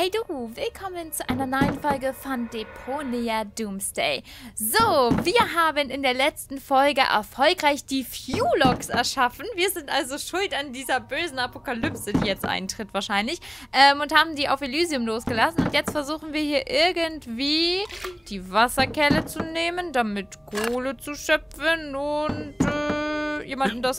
Hey du, willkommen zu einer neuen Folge von Deponia Doomsday. So, wir haben in der letzten Folge erfolgreich die Fuelox erschaffen. Wir sind also schuld an dieser bösen Apokalypse, die jetzt eintritt wahrscheinlich. Ähm, und haben die auf Elysium losgelassen. Und jetzt versuchen wir hier irgendwie die Wasserkelle zu nehmen, damit Kohle zu schöpfen und äh, jemanden das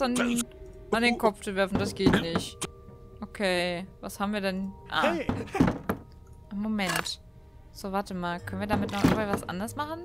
an, an den Kopf zu werfen. Das geht nicht. Okay, was haben wir denn? Ah. Moment. So, warte mal. Können wir damit noch was anderes machen?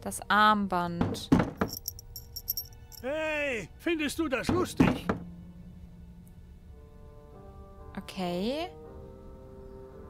Das Armband. Hey, findest du das lustig? Okay.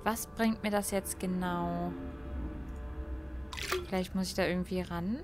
Was bringt mir das jetzt genau? Vielleicht muss ich da irgendwie ran.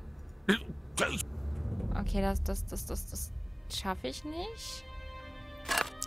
Okay, das, das, das, das, das schaffe ich nicht.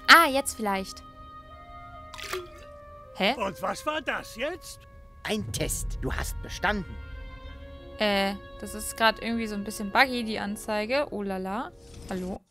Ah, jetzt vielleicht. Hä? Und was war das jetzt? Ein Test. Du hast bestanden. Äh, das ist gerade irgendwie so ein bisschen buggy, die Anzeige. Oh lala. Hallo.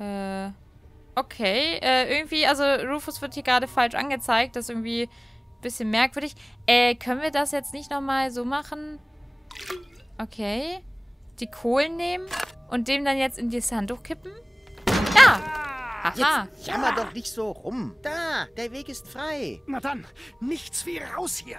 Äh, okay. Äh, irgendwie, also Rufus wird hier gerade falsch angezeigt. Das ist irgendwie ein bisschen merkwürdig. Äh, können wir das jetzt nicht nochmal so machen? Okay. Die Kohlen nehmen und dem dann jetzt in das Handtuch kippen? Da! Aha. Jetzt jammer doch nicht so rum. Da, der Weg ist frei. Na dann, nichts wie raus hier.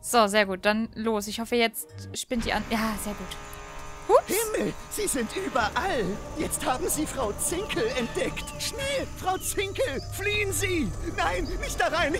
So, sehr gut. Dann los. Ich hoffe, jetzt spinnt die an. Ja, sehr gut. Hups. Himmel, Sie sind überall. Jetzt haben Sie Frau Zinkel entdeckt. Schnell, Frau Zinkel, fliehen Sie. Nein, nicht da rein.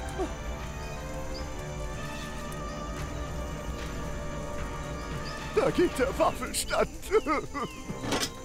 Da geht der Waffelstand.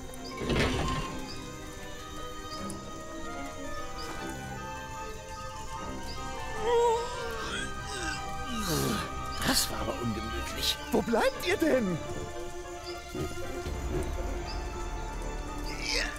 ungemütlich. Wo bleibt ihr denn?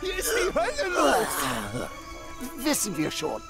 Hier ist die Hölle los. Wissen wir schon.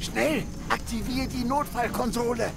Schnell, aktiviere die Notfallkonsole.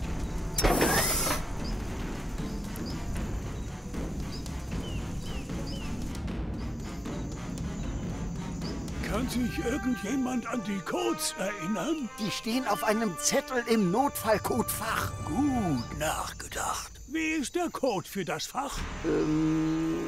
Kann sich irgendjemand an die Codes erinnern? Die stehen auf einem Zettel im Notfallcodefach. Gut nachgedacht. Wie ist der Code für das Fach? Ähm,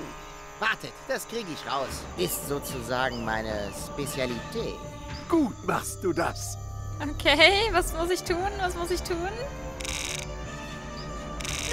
wartet, das kriege ich raus. Ist sozusagen meine Spezialität. Gut machst du das. Okay, was muss ich tun? Was muss ich tun?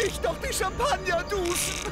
Nicht doch die Champagner duschen.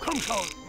Komm schon.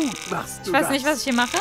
Gut machst du Ich weiß das. nicht, was ich hier mache.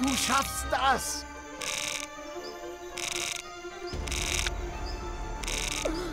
Du schaffst das.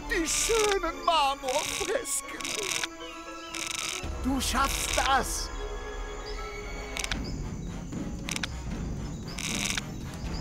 Die schönen Marmorfresken. Du schaffst das.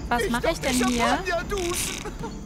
Was mache ich denn hier? Duschen.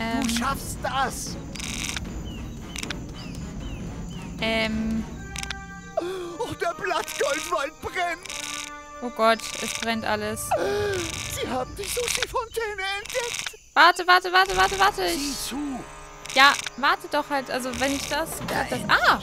Du Ähm, schaffst das. Ähm, Oh, der Blattgoldwald brennt. oh Gott, es brennt alles. Sie haben die Sushi-Fontäne entdeckt. Warte, warte, warte, warte, warte. Sieh zu. ja, warte doch halt. Also, wenn ich das... das ah!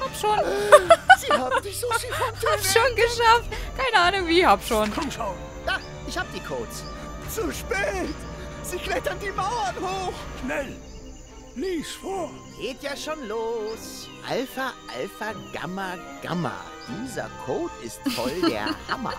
Hab schon. Sie haben die Sushi-Fontäne Hab schon geschafft. Keine Ahnung wie, hab schon. Komm schon. Da, ich hab die Codes. Zu spät. Sie klettern die Mauern hoch. Schnell. Lies vor. Geht ja schon los. Alpha, Alpha, Gamma, Gamma. Dieser Code ist voll der Hammer.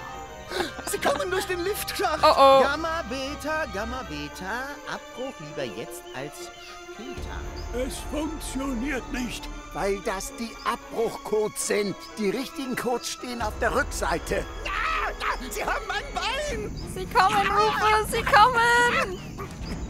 Sie kommen durch den Liftschacht. Oh oh. Gamma, Beta, Gamma, Beta. Abbruch lieber jetzt als später. Es funktioniert nicht. Weil das die Abbruchcodes sind. Die richtigen Codes stehen auf der Rückseite. Ah, ah, Sie haben mein Bein. Sie kommen, Rufus, sie kommen.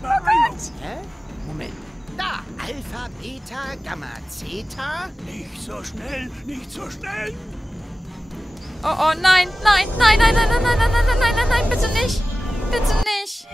Beeilung. Hä? Alpha, Beta, Gamma, Zeta. Nicht so schnell, nicht so schnell. Oh, oh, nein, nein, nein, nein, nein, nein, nein, nein, nein, nein, nein, nein, nein, bitte nicht. Bitte nicht.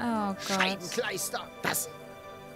Oh Gott. Scheibenkleister. Das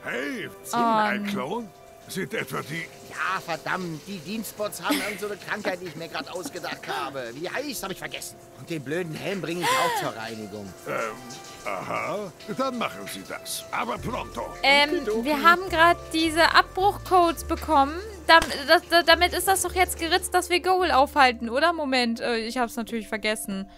Hey, Oh, Klon. Sind etwa die... Ja, verdammt, die Dienstbots haben irgend so eine Krankheit, die ich mir gerade ausgedacht habe. Wie heißt, habe ich vergessen. Und den blöden Helm bringe ich auch zur Reinigung. Ähm, aha, dann machen Sie das. Aber pronto. Ähm, wir haben gerade diese Abbruchcodes bekommen. Dam das, das, damit ist das doch jetzt geritzt, dass wir Goal aufhalten, oder? Moment, äh, ich hab's natürlich vergessen.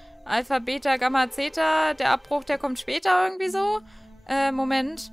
Alpha, Beta, Gamma, Zeta. Der Abbruch, der kommt später irgendwie so. Äh, Moment.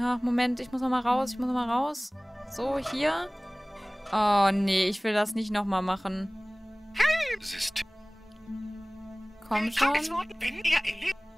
Ach, Moment, ich muss nochmal raus, ich muss nochmal raus. So, hier. Oh, nee, ich will das nicht nochmal machen. System. Komm schon.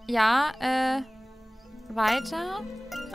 Ja, äh, weiter.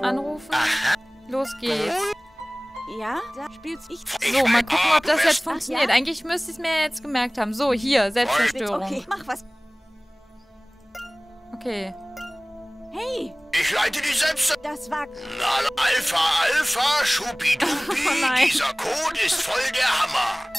Anrufen. Los geht's. Ja, da spielst ich. So, mal gucken, ob das jetzt funktioniert. ja? Eigentlich müsste ich es mir jetzt gemerkt haben. So, hier, Selbstzerstörung. Okay, mach was. Okay. Hey, Ich leite die Selbst... das war. Na, Alpha, Alpha, Schubidubi, Oh dieser Code ist voll der Hammer.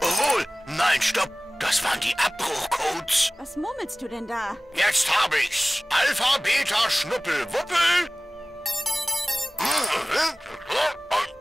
Obwohl, nein, stopp. Das waren die Abbruchcodes. Was murmelst du denn da? Jetzt hab ich's. Alpha, Beta, Schnuppel, Wuppel.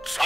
So.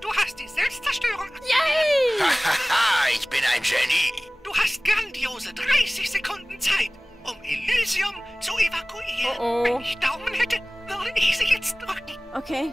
Du hast die Selbstzerstörung. Yay! Ich bin ein Genie. Du hast grandiose 30 Sekunden Zeit, um Elysium zu evakuieren. Oh oh. Wenn ich Daumen hätte, würde ich sie jetzt drücken. Okay,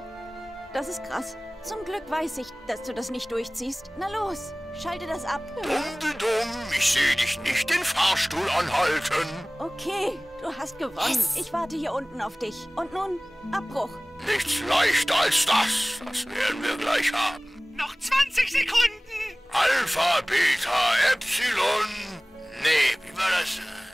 das ist krass. Zum Glück weiß ich, dass du das nicht durchziehst. Na los, schalte das ab. Dumm, dumm, ich sehe dich nicht den Fahrstuhl anhalten. Okay, du hast gewonnen. Yes. Ich warte hier unten auf dich. Und nun, Abbruch. Nichts leichter als das. Das werden wir gleich haben. Noch 20 Sekunden. Alpha, Beta, Epsilon. Nee, wie war das?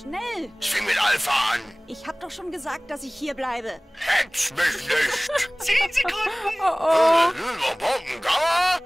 Schnell! Es fing mit Alpha an. Ich hab doch schon gesagt, dass ich hier bleibe. Hetz mich nicht. 10 Sekunden. Oh oh. Gamma.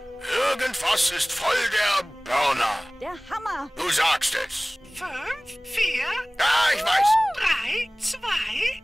Irgendwas ist voll der Burner. Der Hammer! Du sagst es. 5, 4, Ja, ich weiß. 3, 2.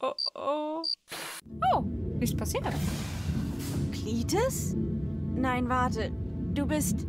Oh oh. Oh, wie ist passiert? Cletus? Nein, warte. Du bist.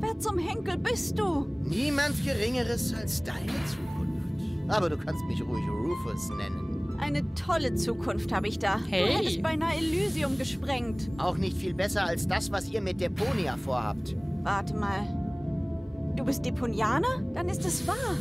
Wer zum Henkel bist du? Niemand Geringeres als deine Zukunft. Aber du kannst mich ruhig Rufus nennen. Eine tolle Zukunft habe ich da. Hey. Du hättest beinahe Elysium gesprengt. Auch nicht viel besser als das, was ihr mit Deponia vorhabt. Warte mal. Du bist Deponianer? Dann ist es wahr.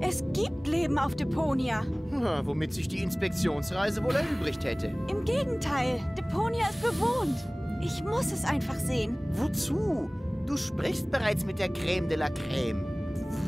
Es gibt Leben auf Deponia. Hm, Womit sich die Inspektionsreise wohl erübrigt hätte. Im Gegenteil, Deponia ist bewohnt. Ich muss es einfach sehen. Wozu? Du sprichst bereits mit der Creme de la Creme.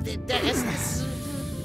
Der, der Rest ist...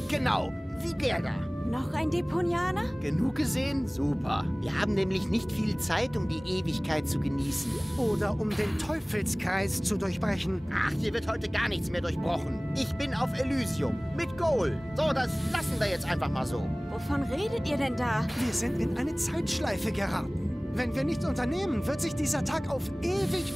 Genau, wie der da. Noch ein Deponianer? Genug gesehen? Super. Wir haben nämlich nicht viel Zeit, um die Ewigkeit zu genießen. Oder um den Teufelskreis zu durchbrechen. Ach, hier wird heute gar nichts mehr durchbrochen. Ich bin auf Elysium. Mit Goal. So, das lassen wir jetzt einfach mal so. Wovon redet ihr denn da? Wir sind in eine Zeitschleife geraten. Wenn wir nichts unternehmen, wird sich dieser Tag auf ewig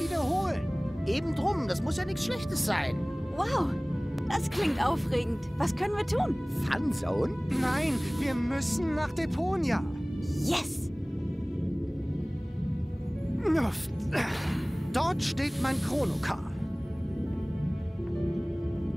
wiederholen. Eben drum, das muss ja nichts Schlechtes sein. Wow, das klingt aufregend. Was können wir tun? Funzone? Nein, wir müssen nach Deponia. Yes! Dort steht mein Chronokar.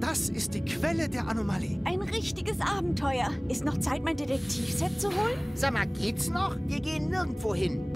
Das ist die Quelle der Anomalie. Ein richtiges Abenteuer. Ist noch Zeit, mein Detektivset zu holen? Sag mal, geht's noch? Wir gehen nirgendwo hin.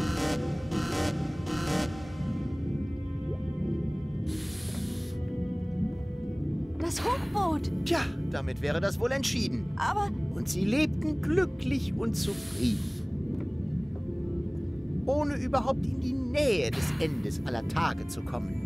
Damit wäre das wohl entschieden. Aber Und sie lebten glücklich und zufrieden. Ohne überhaupt in die Nähe des Endes aller Tage zu kommen.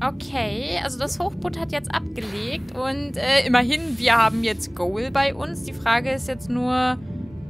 Okay, also das Hochboot hat jetzt abgelegt und äh, immerhin, wir haben jetzt Goal bei uns. Die Frage ist jetzt nur,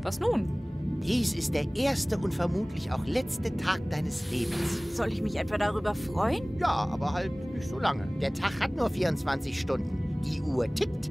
was nun? Dies ist der erste und vermutlich auch letzte Tag deines Lebens. soll ich mich etwa darüber freuen? Ja, aber halt nicht so lange. Der Tag hat nur 24 Stunden. Die Uhr tickt.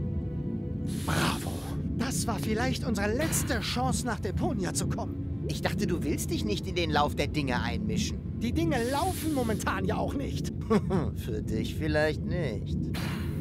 Bravo. Das war vielleicht unsere letzte Chance, nach Deponia zu kommen. Ich dachte, du willst dich nicht in den Lauf der Dinge einmischen. Die Dinge laufen momentan ja auch nicht. Für dich vielleicht nicht.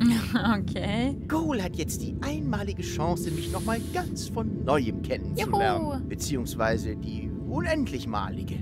Okay. Goal hat jetzt die einmalige Chance, mich nochmal ganz von Neuem kennenzulernen. Juhu. Beziehungsweise die unendlichmalige.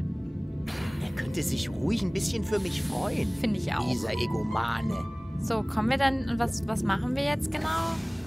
Er könnte sich ruhig ein bisschen für mich freuen. Finde ich auch. Dieser Egomane. So, kommen wir dann, was, was machen wir jetzt genau?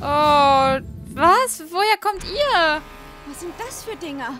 Oh, Was? Woher kommt ihr? Was sind das für Dinger?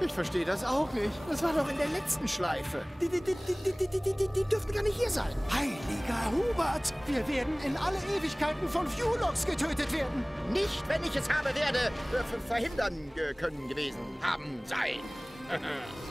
Ich verstehe das auch nicht. Das war doch in der letzten Schleife. Die, die, die, die, die, dürften gar nicht hier sein. Heiliger Hubert, wir werden in alle Ewigkeiten von Fuelox getötet werden. Nicht, wenn ich es habe werde, äh, verhindern können gewesen haben sein.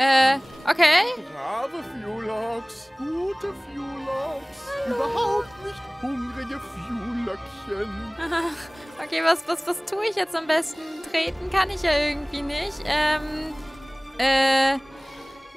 Äh, okay. Brave Fuelox, gute Fuelox, überhaupt nicht hungrige Fuelöckchen. Okay, was, was, was tue ich jetzt am besten? Treten kann ich ja irgendwie nicht. Ähm, äh,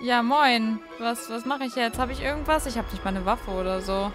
ja, moin. Was, was mache ich jetzt? Habe ich irgendwas? Ich habe nicht mal eine Waffe oder so.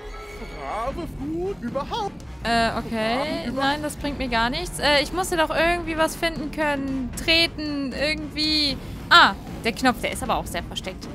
Brave Fuel, überhaupt. Äh, okay. Nein, das bringt mir gar nichts. Äh, ich musste doch irgendwie was finden können. Treten, irgendwie. Ah, der Knopf, der ist aber auch sehr versteckt.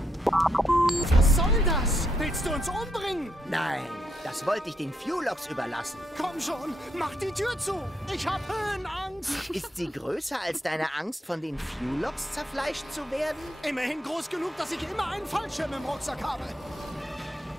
Was soll das? Willst du uns umbringen? Nein, das wollte ich den Fuelox überlassen. Komm schon, mach die Tür zu. Ich hab Höhenangst. Ist sie größer als deine Angst, von den Fuelox zerfleischt zu werden? Immerhin groß genug, dass ich immer einen Fallschirm im Rucksack habe.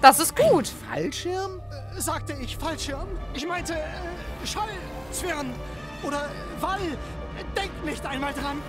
Das ist gut. Fallschirm? Äh, sagte ich Fallschirm? Ich meinte äh, Schallzwirn oder Wall. Denk nicht einmal dran.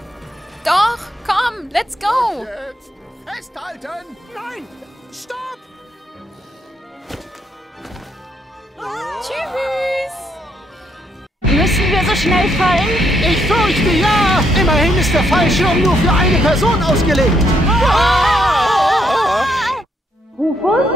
Doch, komm, let's go. Jetzt festhalten! Nein! Stopp! Tschüss. Müssen wir so schnell fallen? Ich fürchte ja! Immerhin ist der Fallschirm nur für eine Person ausgelegt. Rufus?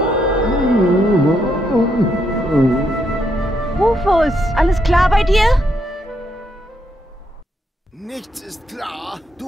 Rufus, alles klar bei dir? Nichts ist klar.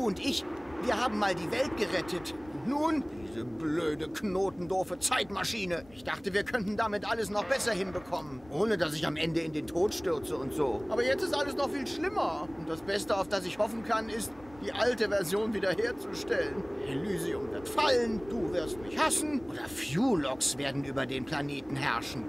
Du und ich, wir haben mal die Welt gerettet. Nun, diese blöde, knotendoofe Zeitmaschine. Ich dachte, wir könnten damit alles noch besser hinbekommen. Ohne, dass ich am Ende in den Tod stürze und so. Aber jetzt ist alles noch viel schlimmer. Und das Beste, auf das ich hoffen kann, ist, die alte Version wiederherzustellen. Elysium wird fallen, du wirst mich hassen. Oder Fuelox werden über den Planeten herrschen.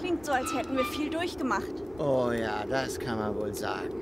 Klingt so, als hätten wir viel durchgemacht. Oh ja, das kann man wohl sagen.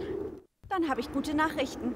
Dann habe ich gute Nachrichten.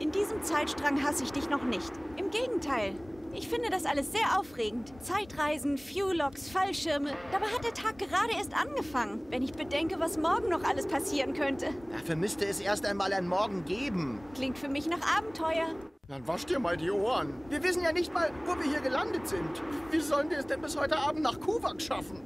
In diesem Zeitstrang hasse ich dich noch nicht. Im Gegenteil. Ich finde das alles sehr aufregend. Zeitreisen, Fuelox, Fallschirme. Dabei hat der Tag gerade erst angefangen. Wenn ich bedenke, was morgen noch alles passieren könnte. Dafür müsste es erst einmal ein Morgen geben. Klingt für mich nach Abenteuer. Dann wasch dir mal die Ohren. Wir wissen ja nicht mal, wo wir hier gelandet sind. Wie sollen wir es denn bis heute Abend nach Kuwak schaffen?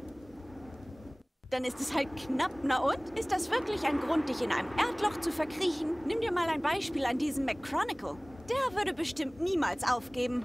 Dann ist es halt knapp, na und? Ist das wirklich ein Grund, dich in einem Erdloch zu verkriechen? Nimm dir mal ein Beispiel an diesem McChronicle. Der würde bestimmt niemals aufgeben.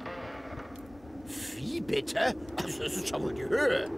Wie bitte? Also, das ist schon wohl die Höhe.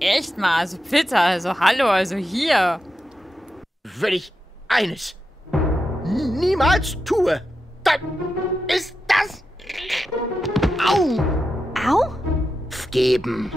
Echt mal, also bitte, also hallo, also hier. Wenn ich eines niemals tue, dann ist das... Au! Au? Geben.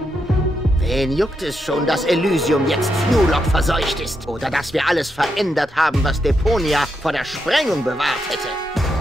Wen juckt es schon, dass Elysium jetzt Fuelock verseucht ist? Oder dass wir alles verändert haben, was Deponia vor der Sprengung bewahrt hätte?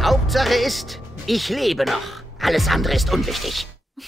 Hauptsache ist, ich lebe noch. Alles andere ist unwichtig.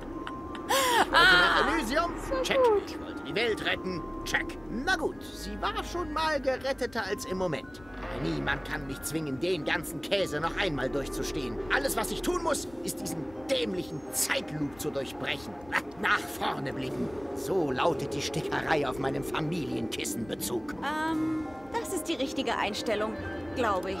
Nach Elysium? Check. Ich wollte die Welt retten? Check. Na gut, sie war schon mal geretteter als im Moment. Niemand kann mich zwingen, den ganzen Käse noch einmal durchzustehen. Alles, was ich tun muss, ist diesen dämlichen Zeitloop zu durchbrechen. Nach vorne blicken. So lautet die Stickerei auf meinem Familienkissenbezug. Ähm, das ist die richtige Einstellung, glaube ich.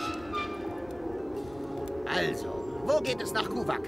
Also, wo geht es nach Kuwak?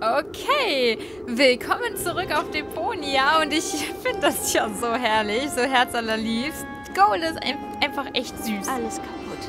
Okay, willkommen zurück auf Deponia und ich finde das ja so herrlich, so herzallerliebst. Gold ist ein, einfach echt süß. Alles kaputt.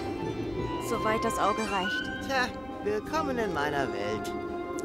Soweit das Auge reicht. Tja, willkommen in meiner Welt.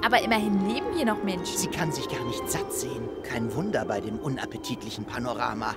Aber immerhin leben hier noch Menschen. Sie kann sich gar nicht satt sehen. Kein Wunder bei dem unappetitlichen Panorama.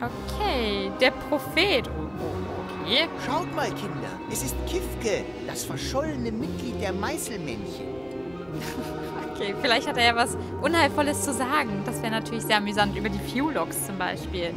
Okay, der Prophet. Oh, Okay. Schaut mal, Kinder. Es ist Kifke, das verschollene Mitglied der Meißelmännchen. Okay, vielleicht hat er ja was Unheilvolles zu sagen. Das wäre natürlich sehr amüsant, über die Fuelox zum Beispiel.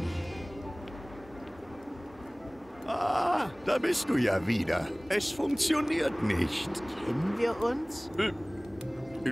Ah, da bist du ja wieder. Es funktioniert nicht. Kennen wir uns?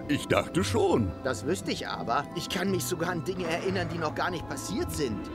Ich dachte schon. Das wüsste ich aber. Ich kann mich sogar an Dinge erinnern, die noch gar nicht passiert sind.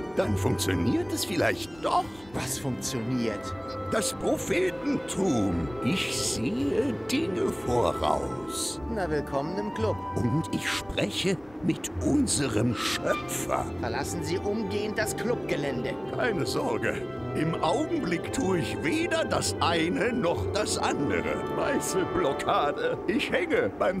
Dann funktioniert es vielleicht doch. Was funktioniert? Das Prophetentum. Ich sehe Dinge voraus. Na, willkommen im Club. Und ich spreche mit unserem Schöpfer. Verlassen Sie umgehend das Clubgelände. Keine Sorge. Im Augenblick tue ich weder das eine noch das andere. Meißelblockade. Ich hänge beim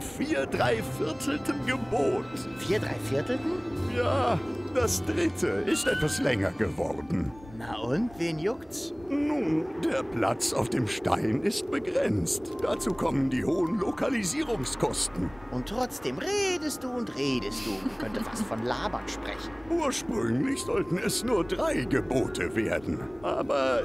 vier Dreiviertelten Gebot. Vier Dreiviertelten? Ja, das dritte ist etwas länger geworden. Na und, wen juckt's? Nun, der Platz auf dem Stein ist begrenzt. Dazu kommen die hohen Lokalisierungskosten. Und trotzdem redest du und redest du. Man könnte fast von Labern sprechen. Ursprünglich sollten es nur drei Gebote werden. Aber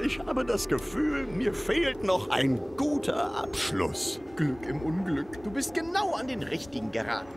ich habe das Gefühl, mir fehlt noch ein guter Abschluss. Glück im Unglück. Du bist genau an den richtigen geraten.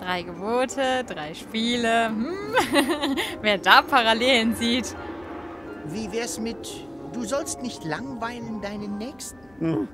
Drei Gebote, drei Spiele. Hm. Wer da Parallelen sieht. Wie wär's mit, du sollst nicht langweilen deinen Nächsten? Hm.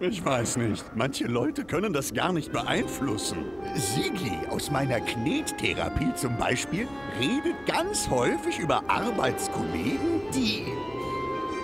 Ich weiß nicht. Manche Leute können das gar nicht beeinflussen. Sigi aus meiner Knettherapie zum Beispiel redet ganz häufig über Arbeitskollegen, die...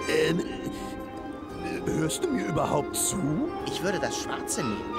Ähm, hörst du mir überhaupt zu? Ich würde das Schwarze nehmen.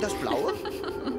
Das Blaue?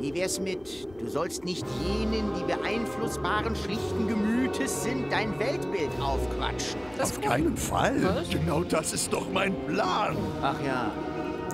Wie wär's mit, du sollst nicht jenen, die beeinflussbaren, schlichten Gemütes sind, dein Weltbild aufquatschen? Das Auf keinen Fall. Was? Genau das ist doch mein Plan. Ach ja.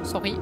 Sorry.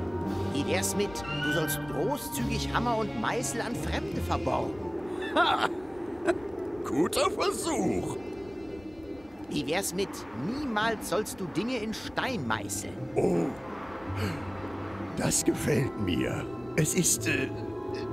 Wie wär's mit, du sollst großzügig Hammer und Meißel an Fremde verborgen? Guter Versuch. Wie wär's mit, niemals sollst du Dinge in Stein meißeln? Oh, das gefällt mir. Es ist äh,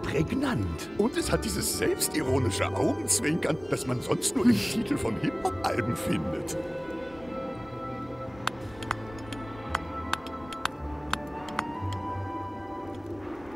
prägnant. Und es hat dieses selbstironische Augenzwinkern, das man sonst nur im Titel von Hip-Hop-Alben findet.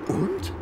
Und?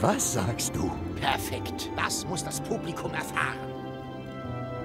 Was sagst du? Perfekt. Das muss das Publikum erfahren.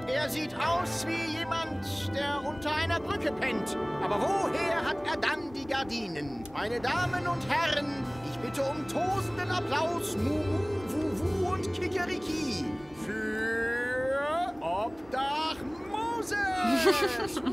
Er sieht aus wie jemand, der unter einer Brücke pennt. Aber woher hat er dann die Gardinen? Meine Damen und Herren, ich bitte um tosenden Applaus, Mumu, Wuwu und Kikeriki für Obdach Moses.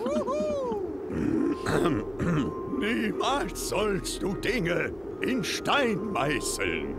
Niemals sollst du Dinge in Stein meißeln.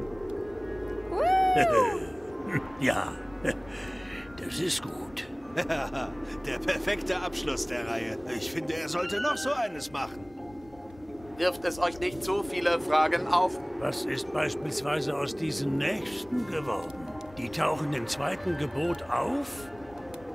Ja, das ist gut. der perfekte Abschluss der Reihe. Ich finde, er sollte noch so eines machen. Wirft es euch nicht zu viele Fragen auf? Was ist beispielsweise aus diesen Nächsten geworden? Die tauchen im zweiten Gebot auf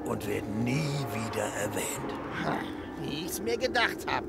und werden nie wieder erwähnt. Ha, Wie ich's mir gedacht hab.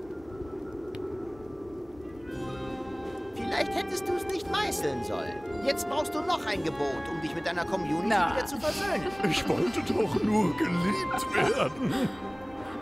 Vielleicht hättest du es nicht meißeln sollen. Jetzt brauchst du noch ein Gebot, um dich mit deiner Community Na. wieder zu versöhnen. Ich wollte doch nur geliebt werden.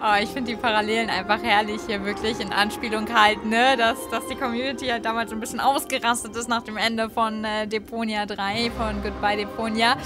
Oh, ich finde die Parallelen einfach herrlich hier wirklich in Anspielung halt, ne? Dass, dass die Community halt damals ein bisschen ausgerastet ist nach dem Ende von äh, Deponia 3, von Goodbye Deponia.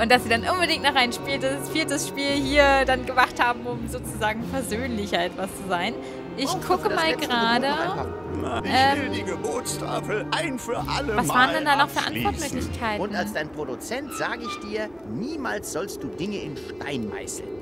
Und dass sie dann unbedingt noch ein Spiel, das viertes Spiel hier dann gemacht haben, um sozusagen versöhnlicher etwas zu sein. Ich Oh, gucke mal gerade. Na, ich Ähm, will die Gebotstafel ein für alle Was waren denn da noch für. Antwortmöglichkeiten? Und als dein Produzent sage ich dir, niemals sollst du Dinge in Stein meißeln.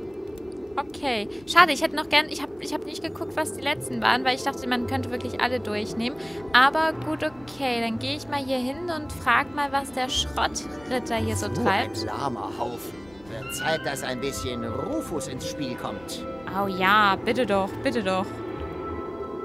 Okay. Schade, ich hätte noch gern. Ich habe ich hab nicht geguckt, was die letzten waren, weil ich dachte, man könnte wirklich alle durchnehmen. Aber gut, okay. Dann gehe ich mal hier hin und frage mal, was der Schrottritter hier so ein treibt. lahmer Haufen. Wird Zeit, dass ein bisschen Rufus ins Spiel kommt. Oh ja, bitte doch, bitte doch.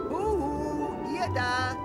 Huhu, ihr da.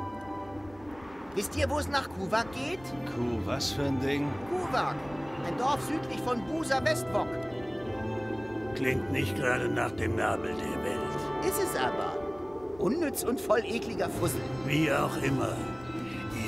Wisst ihr, wo es nach Kuwak geht? Kuh, was für ein Ding? Kuwak, ein Dorf südlich von Busa Westwok. Klingt nicht gerade nach dem Nabel der Welt. Ist es aber. Unnütz und voll ekliger Fussel. Wie auch immer,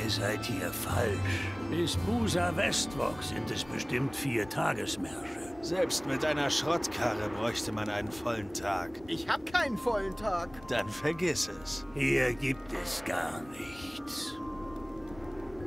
ihr seid hier falsch. Bis Busa Westwok sind es bestimmt vier Tagesmärsche. Selbst mit einer Schrottkarre bräuchte man einen vollen Tag. Ich hab keinen vollen Tag. Dann vergiss es. Hier gibt es gar nichts.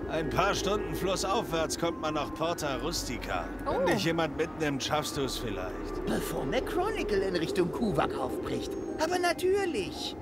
Ein paar Stunden flussaufwärts kommt man nach Porta Rustica. Wenn Oh. dich jemand mitnimmt, schaffst du es vielleicht. Bevor McChronicle in Richtung Kuwak aufbricht. Aber natürlich.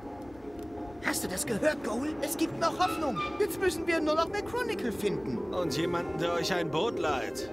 Hast du das gehört, Goal? Es gibt noch Hoffnung. Jetzt müssen wir nur noch McChronicle finden. Und jemanden, der euch ein Boot leiht.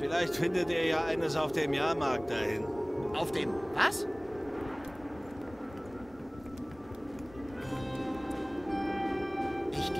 Vielleicht findet ihr ja eines auf dem Jahrmarkt dahin. Auf dem was?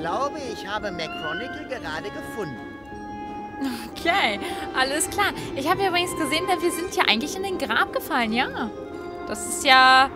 Glaube, ich habe McChronicle gerade gefunden. Okay, alles klar. Ich habe ja übrigens gesehen, wir sind ja eigentlich in den Grab gefallen, ja. Das ist ja...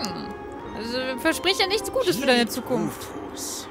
Hm, also verspricht ja nichts Gutes für deine Zukunft. Rufus,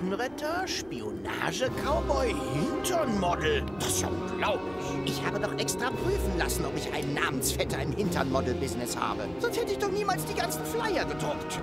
Weltenretter, Spionage, Cowboy, Hinternmodel. Das ist ja unglaublich. Ich habe doch extra prüfen lassen, ob ich einen Namensvetter im Hinternmodel-Business habe. Sonst hätte ich doch niemals die ganzen Flyer gedruckt.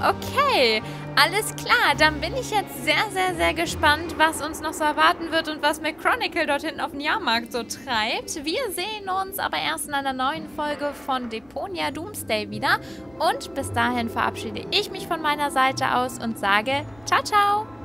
Okay, alles klar. Dann bin ich jetzt sehr, sehr, sehr gespannt, was uns noch so erwarten wird und was McChronicle dort hinten auf dem Jahrmarkt so treibt. Wir sehen uns aber erst in einer neuen Folge von Deponia Doomsday wieder. Und bis dahin verabschiede ich mich von meiner Seite aus und sage ciao, ciao.